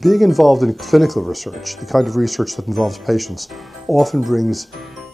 Being involved in clinical research, the kind of research that involves patients, often brings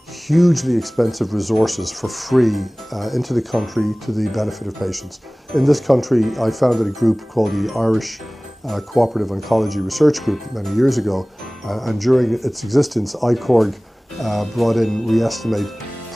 hugely expensive resources for free uh, into the country to the benefit of patients. In this country, I founded a group called the Irish uh, Cooperative Oncology Research Group many years ago, uh, and during its existence, ICORG uh, brought in, we estimate,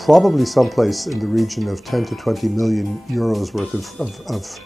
probably someplace in the region of 10 to 20 million euros worth of, of, of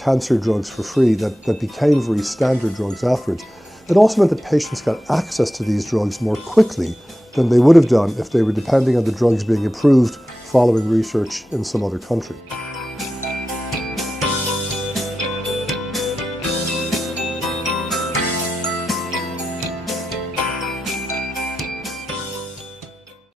cancer drugs for free that, that became very standard drugs afterwards. It also meant that patients got access to these drugs more quickly than they would have done if they were depending on the drugs being approved following research in some other country.